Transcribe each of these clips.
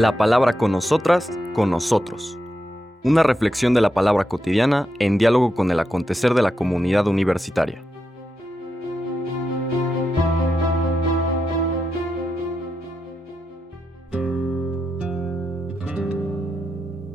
La palabra con nosotras, con nosotros. Una reflexión de la palabra cotidiana en diálogo con el acontecer de la comunidad universitaria.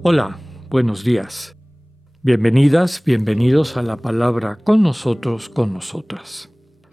Hola, buenos días. Bienvenidas, bienvenidos a la palabra con nosotros, con nosotras.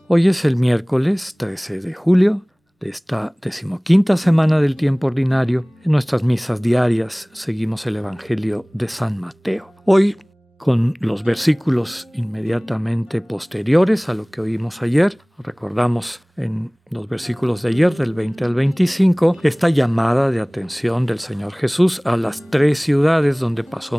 Hoy es el miércoles 13 de julio de esta decimoquinta semana del tiempo ordinario. En nuestras misas diarias seguimos el Evangelio de San Mateo. Hoy con los versículos inmediatamente posteriores a lo que oímos ayer. Recordamos en los versículos de ayer, del 20 al 25, esta llamada de atención del Señor Jesús a las tres ciudades donde pasó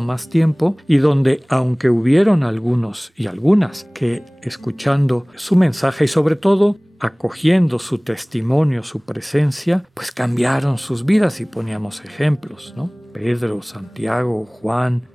más tiempo y donde, aunque hubieron algunos y algunas que escuchando su mensaje y sobre todo acogiendo su testimonio, su presencia, pues cambiaron sus vidas y poníamos ejemplos, ¿no? Pedro, Santiago, Juan,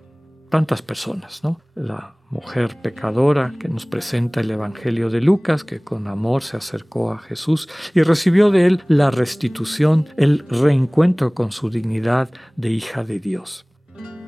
tantas personas, ¿no? La mujer pecadora que nos presenta el Evangelio de Lucas, que con amor se acercó a Jesús y recibió de él la restitución, el reencuentro con su dignidad de hija de Dios.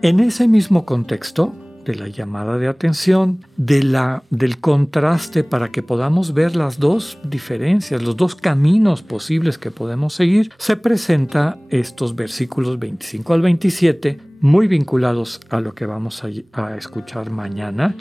En ese mismo contexto, de la llamada de atención, de la, del contraste para que podamos ver las dos diferencias, los dos caminos posibles que podemos seguir, se presenta estos versículos 25 al 27, muy vinculados a lo que vamos a, a escuchar mañana.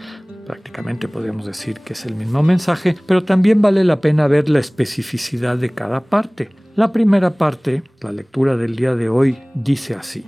Prácticamente podríamos decir que es el mismo mensaje, pero también vale la pena ver la especificidad de cada parte. La primera parte, la lectura del día de hoy, dice así.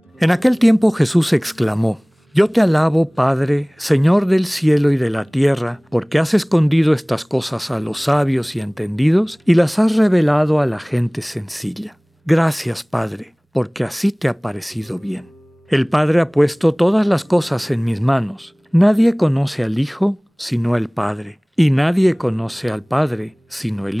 En aquel tiempo Jesús exclamó, yo te alabo, Padre, Señor del cielo y de la tierra, porque has escondido estas cosas a los sabios y entendidos y las has revelado a la gente sencilla. Gracias, Padre, porque así te ha parecido bien. El Padre ha puesto todas las cosas en mis manos. Nadie conoce al Hijo sino el Padre, y nadie conoce al Padre sino el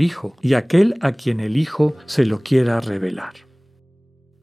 Hijo, y aquel a quien el Hijo se lo quiera revelar.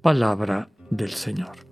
Palabra del Señor.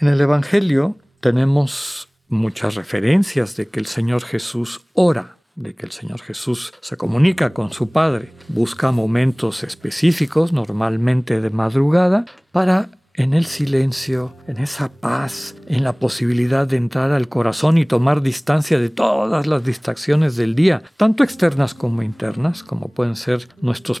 En el Evangelio tenemos muchas referencias de que el Señor Jesús ora, de que el Señor Jesús se comunica con su Padre, busca momentos específicos, normalmente de madrugada, para en el silencio, en esa paz, en la posibilidad de entrar al corazón y tomar distancia de todas las distracciones del día, tanto externas como internas, como pueden ser nuestros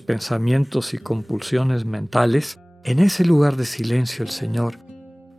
pensamientos y compulsiones mentales, en ese lugar de silencio el Señor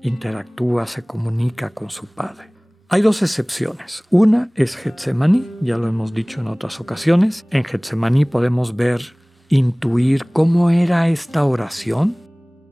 interactúa, se comunica con su Padre. Hay dos excepciones. Una es Getsemaní, ya lo hemos dicho en otras ocasiones. En Getsemaní podemos ver, intuir cómo era esta oración,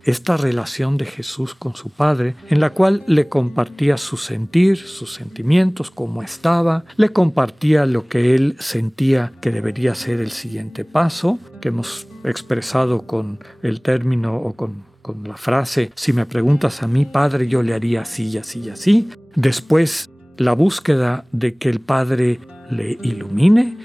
esta relación de Jesús con su Padre, en la cual le compartía su sentir, sus sentimientos, cómo estaba, le compartía lo que él sentía que debería ser el siguiente paso, que hemos expresado con el término o con con la frase, si me preguntas a mi padre, yo le haría así y así y así. Después, la búsqueda de que el Padre le ilumine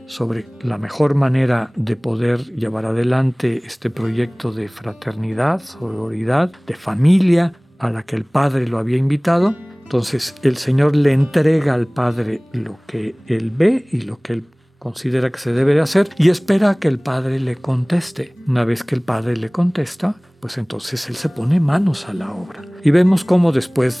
sobre la mejor manera de poder llevar adelante este proyecto de fraternidad, sororidad, de familia a la que el Padre lo había invitado. Entonces el Señor le entrega al Padre lo que él ve y lo que él considera que se debe de hacer y espera que el Padre le conteste. Una vez que el Padre le contesta, pues entonces él se pone manos a la obra. Y vemos cómo después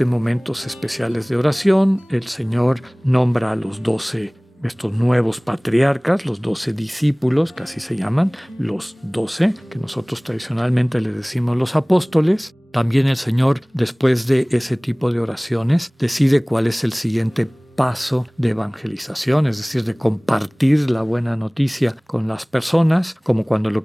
de momentos especiales de oración, el Señor nombra a los doce, estos nuevos patriarcas, los doce discípulos, que así se llaman, los doce, que nosotros tradicionalmente le decimos los apóstoles. También el Señor, después de ese tipo de oraciones, decide cuál es el siguiente paso de evangelización, es decir, de compartir la buena noticia con las personas, como cuando lo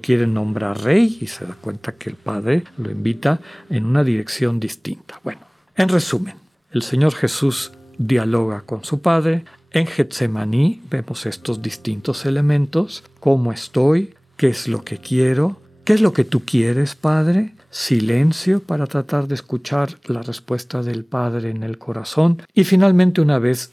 quieren nombrar rey y se da cuenta que el Padre lo invita en una dirección distinta. Bueno, en resumen, el Señor Jesús dialoga con su Padre. En Getsemaní vemos estos distintos elementos, cómo estoy, qué es lo que quiero, qué es lo que tú quieres, Padre, silencio para tratar de escuchar la respuesta del Padre en el corazón y finalmente una vez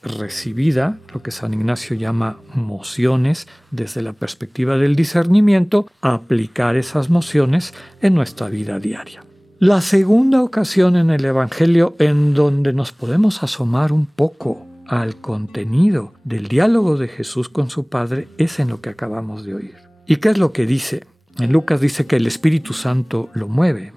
recibida, lo que San Ignacio llama mociones desde la perspectiva del discernimiento, aplicar esas mociones en nuestra vida diaria. La segunda ocasión en el Evangelio en donde nos podemos asomar un poco al contenido del diálogo de Jesús con su Padre es en lo que acabamos de oír. ¿Y qué es lo que dice? En Lucas dice que el Espíritu Santo lo mueve,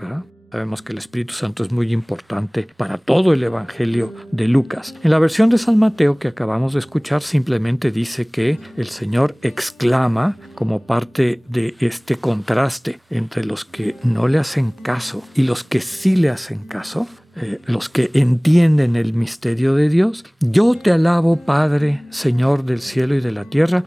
¿verdad? Sabemos que el Espíritu Santo es muy importante para todo el Evangelio de Lucas. En la versión de San Mateo que acabamos de escuchar simplemente dice que el Señor exclama como parte de este contraste entre los que no le hacen caso y los que sí le hacen caso. Eh, los que entienden el misterio de Dios, yo te alabo, Padre, Señor del cielo y de la tierra,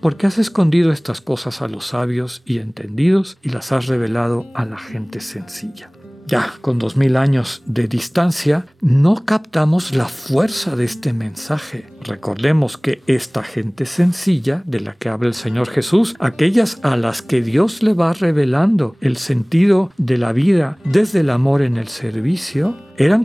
porque has escondido estas cosas a los sabios y entendidos y las has revelado a la gente sencilla ya con dos mil años de distancia, no captamos la fuerza de este mensaje. Recordemos que esta gente sencilla de la que habla el Señor Jesús, aquellas a las que Dios le va revelando el sentido de la vida desde el amor en el servicio, eran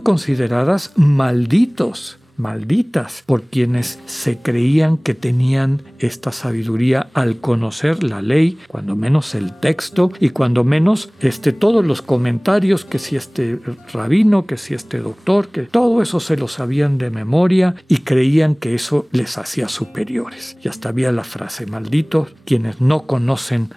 consideradas malditos malditas por quienes se creían que tenían esta sabiduría al conocer la ley, cuando menos el texto y cuando menos este, todos los comentarios, que si este rabino, que si este doctor, que todo eso se lo sabían de memoria y creían que eso les hacía superiores. Y hasta había la frase, malditos quienes no conocen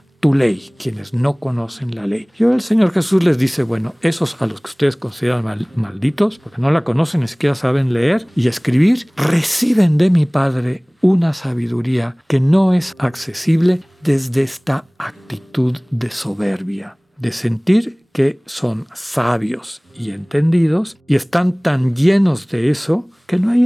tu ley, quienes no conocen la ley. Y el Señor Jesús les dice, bueno, esos a los que ustedes consideran malditos, porque no la conocen, ni siquiera saben leer y escribir, reciben de mi Padre una sabiduría que no es accesible desde esta actitud de soberbia, de sentir que son sabios y entendidos y están tan llenos de eso que no hay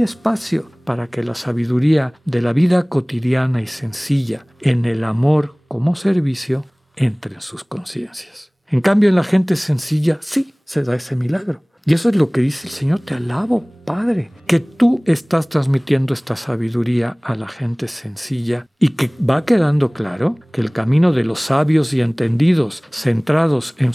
espacio para que la sabiduría de la vida cotidiana y sencilla en el amor como servicio entre en sus conciencias. En cambio, en la gente sencilla sí se da ese milagro. Y eso es lo que dice el Señor, te alabo, Padre, que tú estás transmitiendo esta sabiduría a la gente sencilla y que va quedando claro que el camino de los sabios y entendidos, centrados en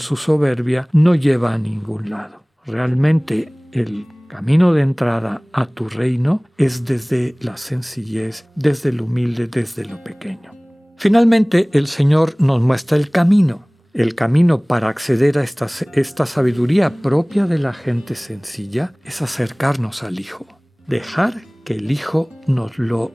su soberbia, no lleva a ningún lado. Realmente el camino de entrada a tu reino es desde la sencillez, desde lo humilde, desde lo pequeño. Finalmente, el Señor nos muestra el camino, el camino para acceder a esta, esta sabiduría propia de la gente sencilla es acercarnos al Hijo, dejar que el Hijo nos lo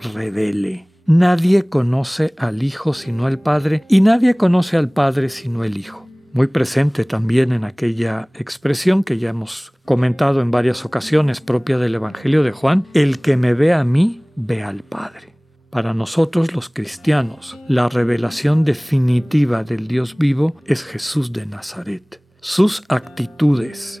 revele. Nadie conoce al Hijo sino el Padre y nadie conoce al Padre sino el Hijo. Muy presente también en aquella expresión que ya hemos comentado en varias ocasiones propia del Evangelio de Juan, el que me ve a mí, ve al Padre. Para nosotros los cristianos, la revelación definitiva del Dios vivo es Jesús de Nazaret. Sus actitudes,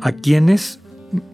a quienes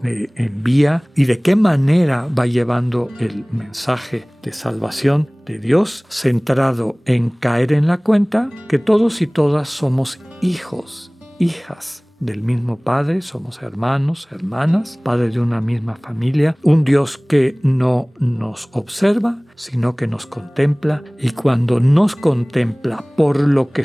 envía y de qué manera va llevando el mensaje de salvación de Dios centrado en caer en la cuenta que todos y todas somos hijos, hijas del mismo Padre, somos hermanos, hermanas, Padre de una misma familia, un Dios que no nos observa, sino que nos contempla y cuando nos contempla por lo que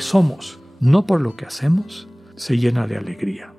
somos, no por lo que hacemos, se llena de alegría.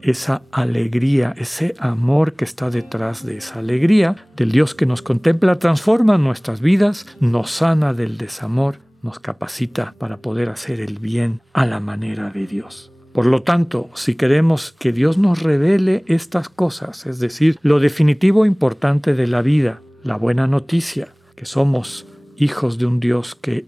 Esa alegría, ese amor que está detrás de esa alegría del Dios que nos contempla, transforma nuestras vidas, nos sana del desamor, nos capacita para poder hacer el bien a la manera de Dios. Por lo tanto, si queremos que Dios nos revele estas cosas, es decir, lo definitivo importante de la vida, la buena noticia, que somos hijos de un Dios que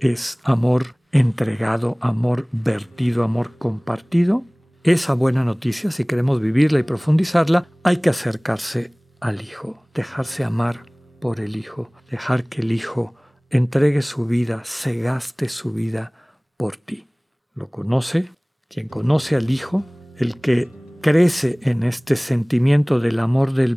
es amor entregado, amor vertido, amor compartido, esa buena noticia, si queremos vivirla y profundizarla, hay que acercarse al Hijo, dejarse amar por el Hijo, dejar que el Hijo entregue su vida, se gaste su vida por ti. Lo conoce, quien conoce al Hijo, el que crece en este sentimiento del amor del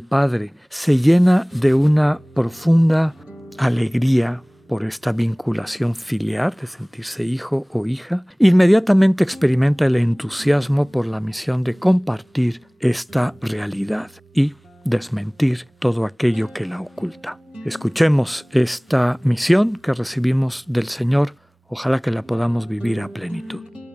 Padre, se llena de una profunda alegría por esta vinculación filial de sentirse hijo o hija, inmediatamente experimenta el entusiasmo por la misión de compartir esta realidad y desmentir todo aquello que la oculta. Escuchemos esta misión que recibimos del Señor, ojalá que la podamos vivir a plenitud.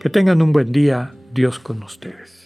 Que tengan un buen día, Dios con ustedes.